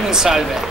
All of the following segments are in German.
zur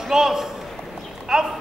Verschluss. Ab.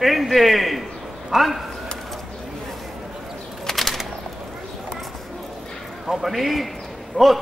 In die Hand. Kompanie, rot.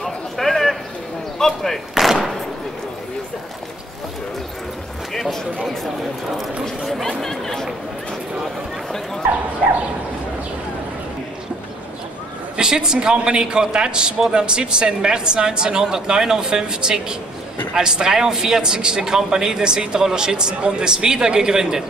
Auf die Stelle, abdrehen. Geben. Die Schützenkompanie Kotatsch wurde am 17. März 1959 als 43. Kompanie des Südtiroler Schützenbundes wiedergegründet.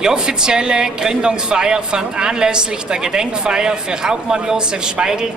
Die offizielle Gründungsfeier fand anlässlich der Gedenkfeier für Hauptmann Josef Schweigel,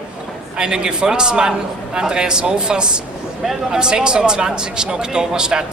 einen Gefolgsmann Andreas Hofers, am 26. Oktober statt.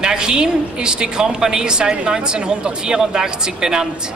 Nach ihm ist die Kompanie seit 1984 benannt.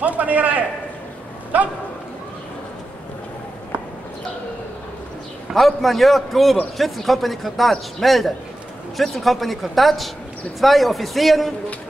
Kompaniere. Stopp. Hauptmann Jörg Gruber, Schützenkompanie Kotatsch, melde. Schützenkompanie Kotatsch mit zwei Offizieren,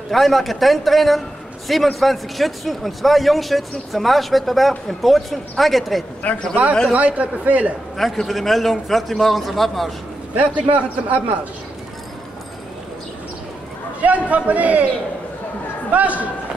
drei Marketentrinnen, 27 Schützen und zwei Jungschützen zum Marschwettbewerb in Bozen angetreten. Danke für die Meldung. weitere Befehle. Danke für die Meldung. Fertig machen zum Abmarsch. Fertig machen zum Abmarsch. Young Company, March!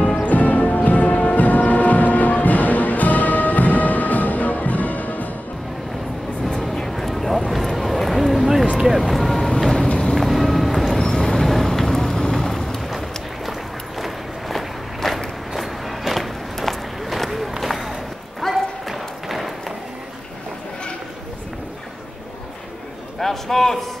Auf!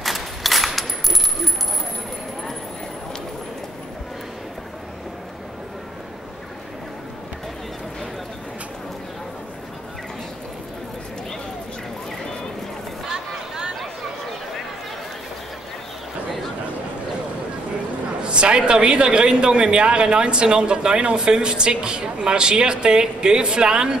Seit der Wiedergründung im Jahre 1959 marschierte Göflan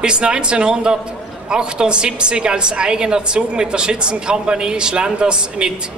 bis 1978 als eigener Zug mit der Schützenkompanie Schlanders mit.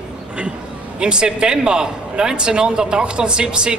Im September 1978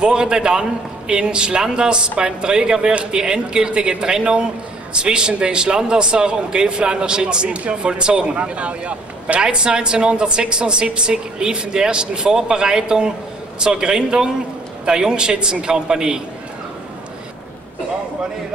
wurde dann in Schlanders beim Trägerwirt die endgültige Trennung zwischen den Schlanderser und Göflaner Schützen vollzogen. Bereits 1976 liefen die ersten Vorbereitungen zur Gründung der Jungschützenkompanie. Kompanie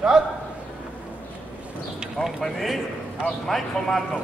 rechts. Kompanie auf mein Kommando.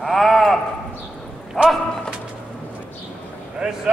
Ab. Acht. Listen.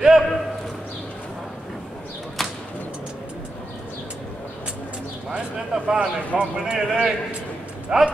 Yep. Mein dritter Fahne, Kompanie links. Statt.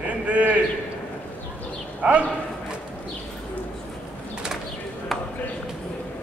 In die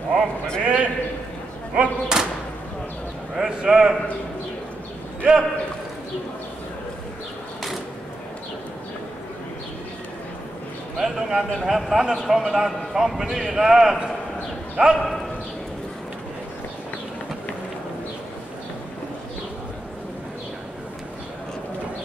Kompanie. Gut. Besser. Hier. Meldung an den Herrn Landeskommandanten. Kompanie rechts. Dann.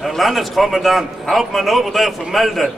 Herr Landeskommandant, Hauptmann Oberdörfer meldet,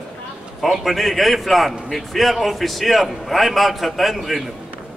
Kompanie Geflan mit vier Offizieren, drei Marketendrinnen,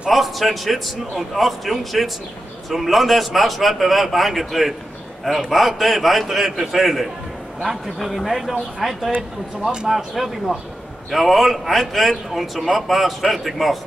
18 Schützen und 8 Jungschützen zum Landesmarschwettbewerb angetreten. Erwarte weitere Befehle. Danke für die Meldung. Eintreten und zum Abmarsch fertig machen. Jawohl, eintreten und zum Abmarsch fertig machen.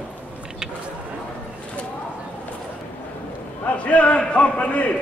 Marschieren, Kompanie!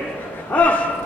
Marsch!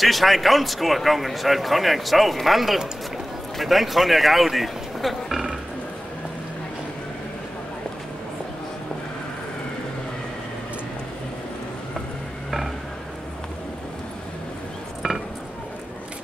Es ist ein ganz gut gegangen, so kann ich eigentlich sagen. Mander, mit dem kann ich Gaudi.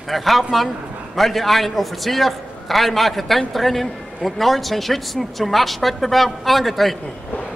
Herr Hauptmann melde einen Offizier, drei Marketenterinnen und 19 Schützen zum Marschwettbewerb angetreten.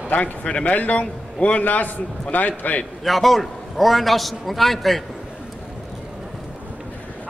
Danke für die Meldung. Ruhen lassen und eintreten. Jawohl, ruhen lassen und eintreten.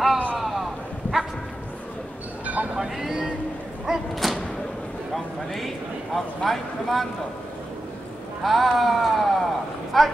Ah, Kompanie, Ruck. Kompanie auf mein Kommando. Ah, halt.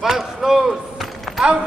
Verschluss, auf.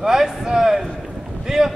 Weißseil, vier.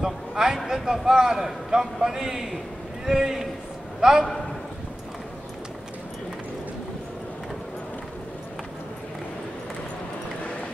Zum Eintritt der Fahne, Kompanie, links, laut.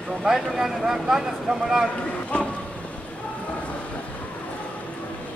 Zur Meldung an den Herrn Landeskommandanten.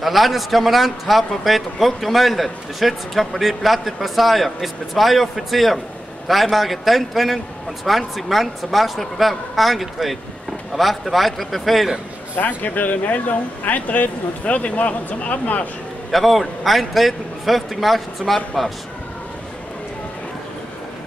Der Landeskommandant Hauptmann Peter Brucker meldet, die Schützenkompanie Platte Passaier ist mit zwei Offizieren, drei Marketentrinnen und 20 Mann zum Marschwettbewerb angetreten. Erwarte weitere Befehle. Danke für die Meldung. Eintreten und fertig machen zum Abmarsch. Jawohl, eintreten und fertig machen zum Abmarsch.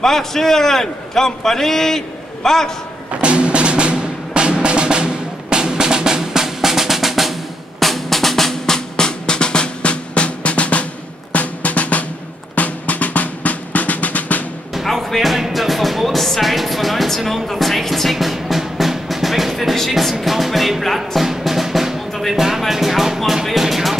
Marschieren! Kompanie, Marsch!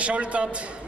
Kompanie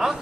Herr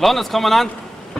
Landeskommandant,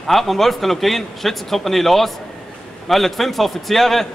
Hauptmann Wolfgang Lugin, Schützenkompanie Los, meldet fünf Offiziere,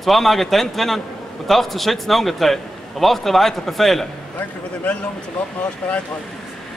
zwei Marketentrinnen und 18 Schützen umgetreten. Erwartet weitere Befehle. Danke für die Meldung zum Abmarsch bereithalten.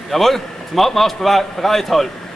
Jawohl, zum Abmarsch bereit- bereithalten.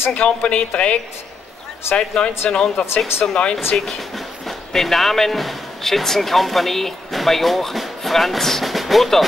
Die Schützenkompanie trägt seit 1996 den Namen Schützenkompanie Major Franz Mutter.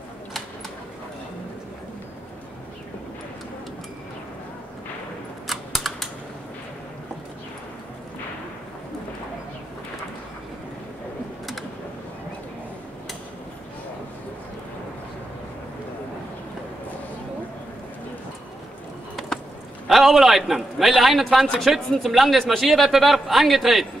Oberleutnant, melde 21 Schützen zum Landesmarschierwettbewerb angetreten.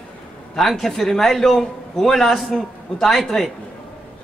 Danke für die Meldung. Ruhe lassen und eintreten.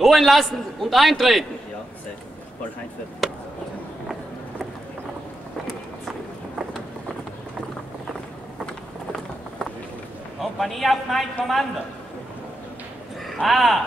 Ruhen lassen und eintreten. Ja, sehr. Voll eintreten. Kompanie auf mein Kommando. Ah!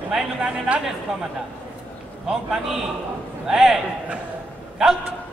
Die Meldung an den Landeskommandant. Kompanie, hey, Kaut!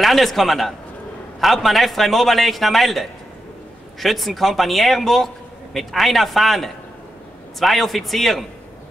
Herr Landeskommandant, Hauptmann Ephraim Oberlechner meldet. Schützenkompanie Ehrenburg mit einer Fahne, zwei Offizieren,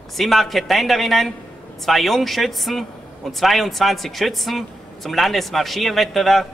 sieben Marketenderinnen, zwei Jungschützen und 22 Schützen zum Landesmarschierwettbewerb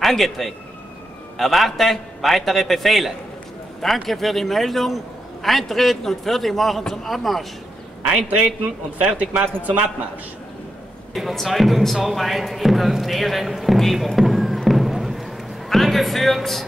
angetreten. Erwarte weitere Befehle. Danke für die Meldung. Eintreten und fertig machen zum Abmarsch. Eintreten und fertig machen zum Abmarsch. Überzeugungsarbeit in der näheren Umgebung. Angeführt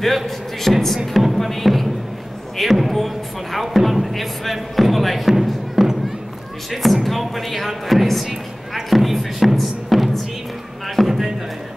wird die Schützenkompanie Ehrenburg von Hauptmann Ephrem Oberlechner. Die Schützenkompanie hat 30 aktive Schützen und 7 Marketenterinnen.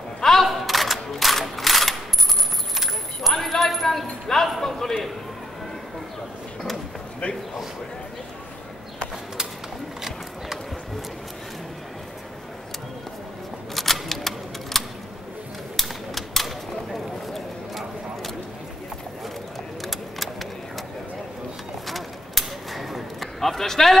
Der Stelle,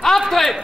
Abtritt!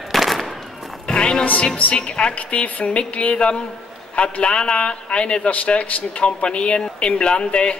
71 aktiven Mitgliedern hat Lana eine der stärksten Kompanien im Lande.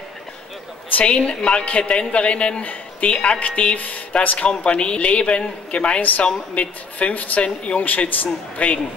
Zehn Marketenderinnen, die aktiv das Kompanieleben gemeinsam mit 15 Jungschützen prägen.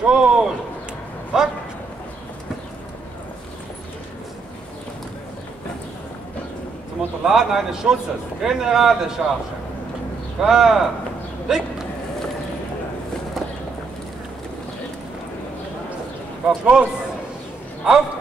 Schon. Unterladen eines Schutzes. Generale Charge. Fertig! Verschluss. Auf!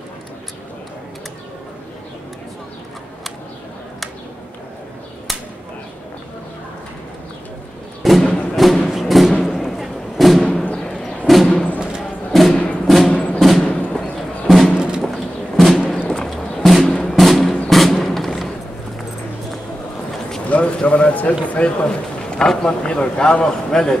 Peter Gaber meldet.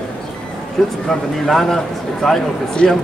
Schützenkompanie Lana mit zwei Offizieren,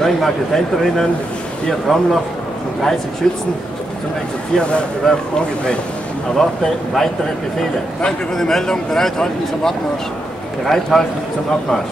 neun Marketenterinnen, vier Trommler und 30 Schützen zum Exerzierwettbewerb vorgetreten. Erwarte weitere Befehle. Danke für die Meldung. Bereithalten zum Abmarsch. Bereithalten zum Abmarsch.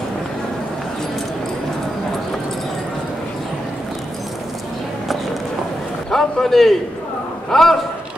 Company, Marsch!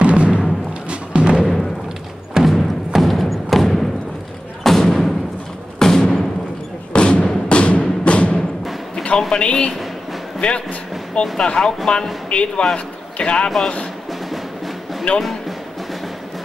Kompanie wird unter Hauptmann Eduard Graber nun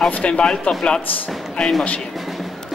auf den Walterplatz einmarschieren.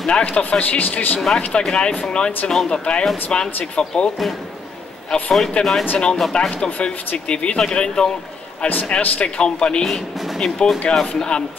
Nach der faschistischen Machtergreifung 1923 verboten, erfolgte 1958 die Wiedergründung als erste Kompanie im Burggrafenamt.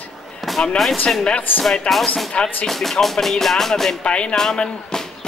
Am 19. März 2000 hat sich die Kompanie Lana den Beinamen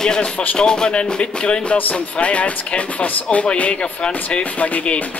ihres verstorbenen Mitgründers und Freiheitskämpfers Oberjäger Franz Höfler gegeben.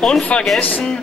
Unvergessen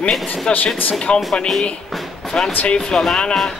mit der Schützenkompanie Franz Höfler Lana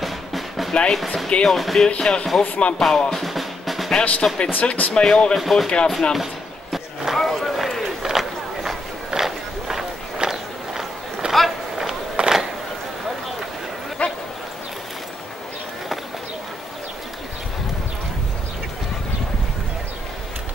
bleibt Georg Bircher Hofmann-Bauer, erster Bezirksmajor im Burggrafenamt.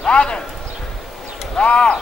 Lade! La!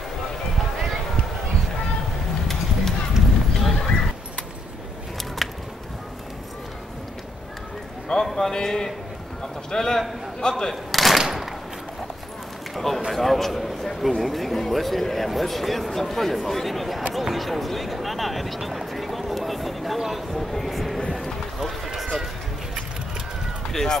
Herr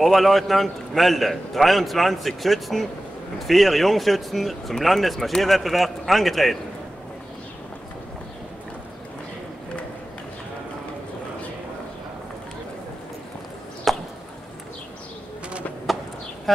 Oberleutnant, melde 23 Schützen und 4 Jungschützen zum Landesmarschierwettbewerb angetreten.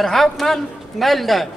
Herr Hauptmann, melde.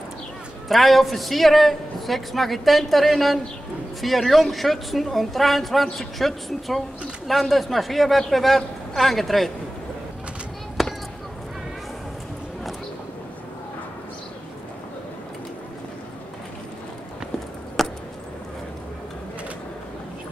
Drei Offiziere, sechs Magitenterinnen, vier Jungschützen und 23 Schützen zum Landesmarschierwettbewerb angetreten.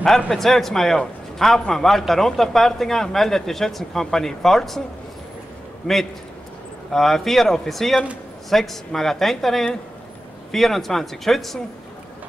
Herr Bezirksmajor, Hauptmann Walter Unterpertinger meldet die Schützenkompanie Pfalzen mit vier Offizieren, sechs Magatenterinnen, 24 Schützen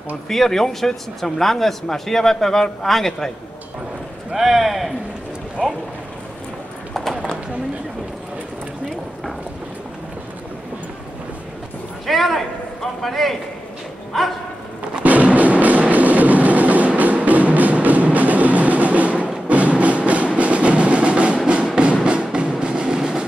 und vier Jungschützen zum Landesmarschierwettbewerb angetreten. Drei, um. Schere, Kompanie, Marsch!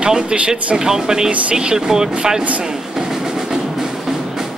Kommt die Schützenkompanie Sichelburg-Pfalzen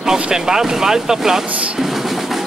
auf den Walterplatz.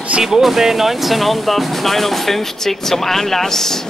Sie wurde 1959 zum Anlass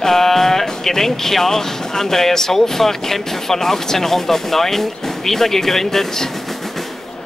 äh, Gedenkjahr Andreas Hofer, Kämpfe von 1809, wiedergegründet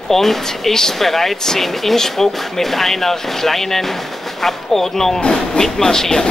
und ist bereits in Innsbruck mit einer kleinen Abordnung mitmarschiert.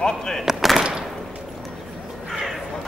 Abtreten.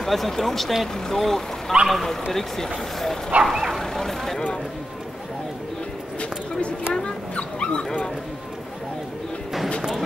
Was unter Umständen da auch noch mal berücksichtigt Come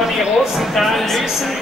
Kompanie Rosenthal-Lüsen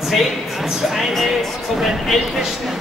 zählt zu eine von den ältesten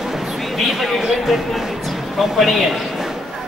wiedergegründeten Kompanien.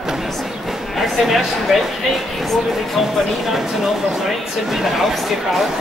Nach dem Ersten Weltkrieg wurde die Kompanie 1919 wieder aufgebaut,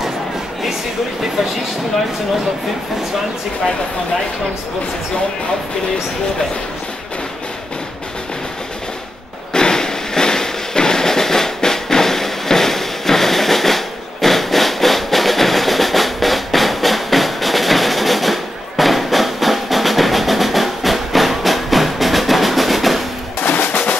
bis sie durch die Faschisten 1925 bei der Verleitungsprozession aufgelöst wurde.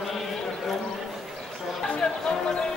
Thank you.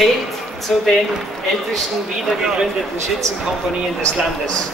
Zählt zu den ältesten wiedergegründeten Schützenkompanien des Landes.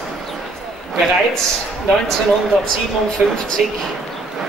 Bereits 1957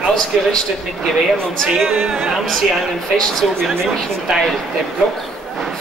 ausgerüstet mit Gewehren und Säbeln nahm sie an einem Festzug in München teil, dem Block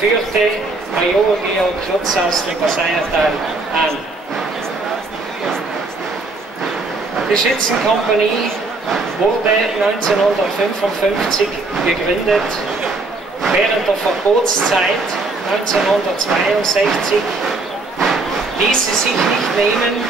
führte Major Georg Klotz aus dem Passaiertal an. Die Schützenkompanie wurde 1955 gegründet. Während der Verbotszeit 1962 ließ sie sich nicht nehmen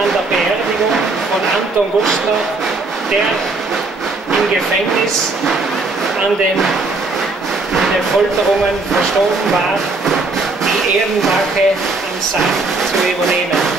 an der Beerdigung von Anton Gustler, der im Gefängnis an den, den Folterungen verstorben war, die Ehrenwache am Sarg zu übernehmen.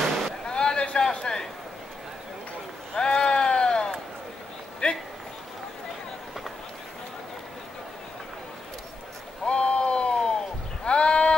Schluss!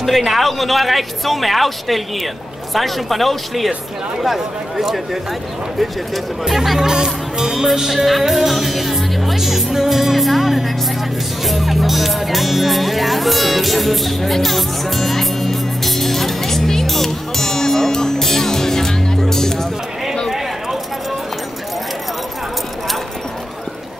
Zwischen den Augen und nur rechts um, ausstellen hier. Sonst schon von ausschließen.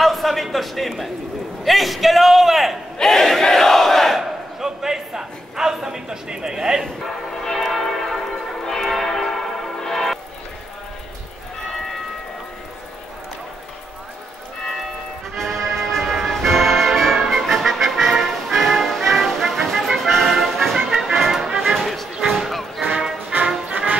Außer mit der Stimme. Ich gelobe!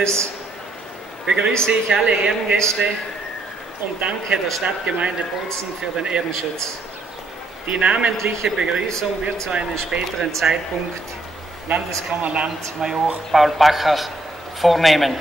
Schützenbundes begrüße ich alle Ehrengäste und danke der Stadtgemeinde Bozen für den Ehrenschutz. Die namentliche Begrüßung wird zu einem späteren Zeitpunkt Landeskommandant Major Paul Bacher vornehmen.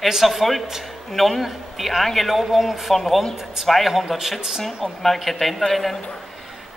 Es erfolgt nun die Angelobung von rund 200 Schützen und Marketenderinnen,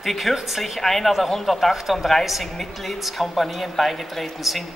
die kürzlich einer der 138 Mitgliedskompanien beigetreten sind.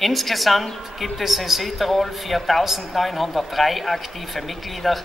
Insgesamt gibt es in Südtirol 4.903 aktive Mitglieder.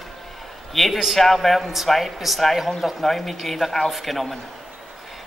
Jedes Jahr werden 200 bis 300 Neumitglieder aufgenommen.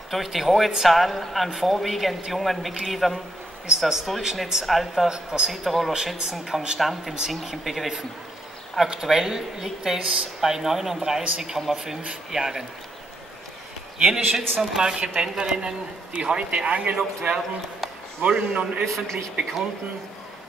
Durch die hohe Zahl an vorwiegend jungen Mitgliedern ist das Durchschnittsalter der Südtiroler Schützen konstant im Sinken begriffen. Aktuell liegt es bei 39,5 Jahren. Jene Schützen und Marketenderinnen, die heute angelobt werden, wollen nun öffentlich bekunden,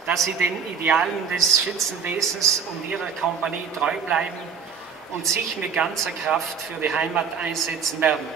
dass sie den Idealen des Schützenwesens und ihrer Kompanie treu bleiben und sich mit ganzer Kraft für die Heimat einsetzen werden.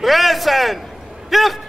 Presen! Dicht!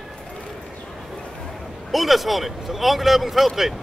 Bundesfahne zur Angelobung vortreten.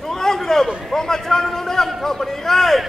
Zur Angelobung, Formationen und Ehrenkompanie, rein!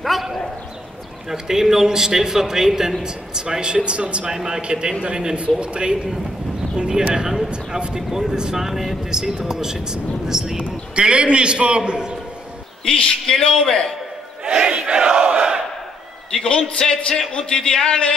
Knapp! Nachdem nun stellvertretend zwei Schützen und zwei Marketenderinnen vortreten und ihre Hand auf die Bundesfahne des Südtiroler Schützenbundes legen. Gelöbnisformel. Ich gelobe. Ich gelobe. Die Grundsätze und Ideale.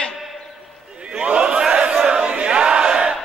Die Grundsätze und Ideale.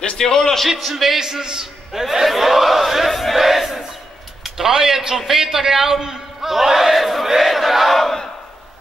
Des Tiroler Schützenwesens. Des Tiroler Schützenwesens. Treue zum Väterglauben. Treue zum Väterglauben.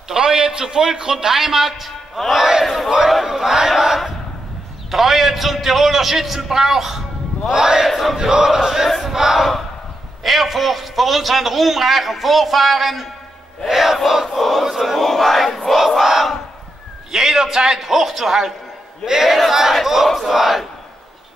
Treue zu Volk und Heimat. Treue zu Volk und Heimat. Treue zum Tiroler Schützenbrauch. Treue zum Tiroler Schützenbrauch. Ehrfurcht vor unseren ruhmreichen Vorfahren. Ehrfurcht vor unseren ruhmreichen Vorfahren. Jederzeit hochzuhalten. Jederzeit hochzuhalten.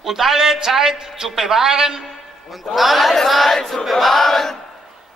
Und alle Zeit zu bewahren. Und alle Zeit zu bewahren.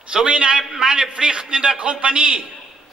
Sowie meine Pflichten in der Kompanie.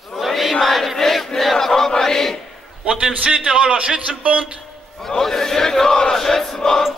Sowie meine Pflichten in der Kompanie. Und dem Südtiroler Schützenbund. Und dem Südtiroler Schützenbund.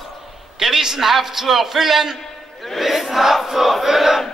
Gewissenhaft zu erfüllen. Gewissenhaft zu erfüllen.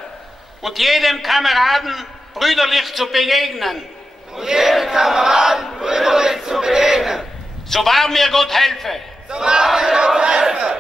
Und jedem Kameraden brüderlich zu begegnen. Und jedem Kameraden brüderlich zu begegnen. So wahr mir Gott helfe. So wahr mir Gott helfe.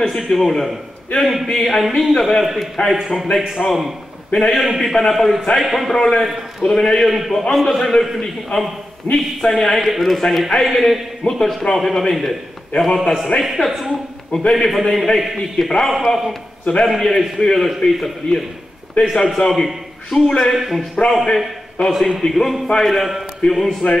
Südtirolern irgendwie einen Minderwertigkeitskomplex haben, wenn er irgendwie bei einer Polizeikontrolle oder wenn er irgendwo anders im öffentlichen Amt nicht seine eigene, oder seine eigene Muttersprache verwendet. Er hat das Recht dazu und wenn wir von dem Recht nicht Gebrauch machen, so werden wir es früher oder später verlieren. Deshalb sage ich, Schule und Sprache, das sind die Grundpfeiler für unsere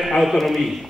Autonomie.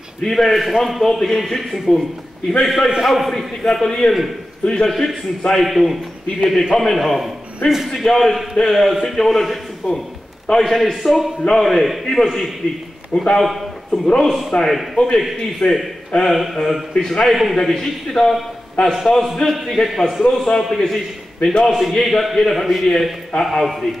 Liebe Verantwortliche im Schützenbund, ich möchte euch aufrichtig gratulieren zu dieser Schützenzeitung, die wir bekommen haben. 50 Jahre der Südtiroler Schützenbund. Da ist eine so klare, übersichtlich und auch zum Großteil objektive äh, äh, Beschreibung der Geschichte da, dass das wirklich etwas Großartiges ist, wenn das in jeder, jeder Familie äh, aufliegt.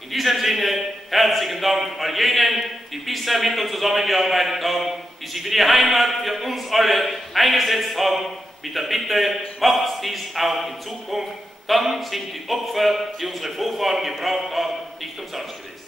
In diesem Sinne herzlichen Dank all jenen, die bisher mit uns zusammengearbeitet haben, die sich für die Heimat, für uns alle eingesetzt haben, mit der Bitte, macht dies auch in Zukunft, dann sind die Opfer, die unsere Vorfahren gebraucht haben, nicht umsonst gewesen.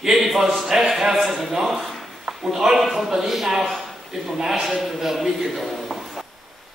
Jedenfalls recht herzlichen Dank und allen Kompanien auch, die beim Marschwettbewerb mitgegangen.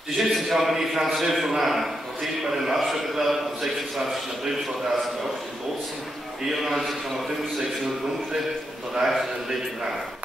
Die Schützenkompanie Franz Höfermann notiert bei dem Marschwettbewerb am 26. April 2008 in Bozen 94,560 Punkte und erreichte den dritten Rang.